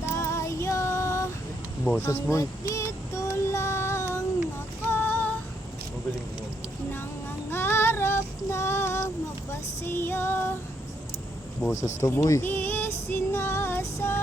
tayo. Boses, boy. dito lang ako. Magaling mo. Nangangarap na mapasiyo. Boses to, boy. Hindi sinasa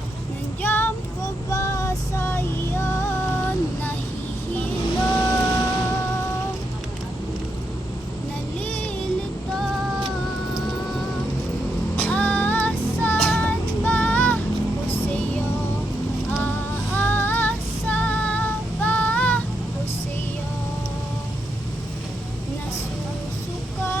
শিকড়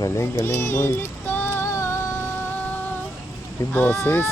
Galing, galing boy. Yung boses.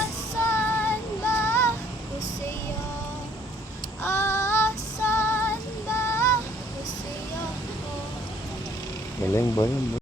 Galing boy.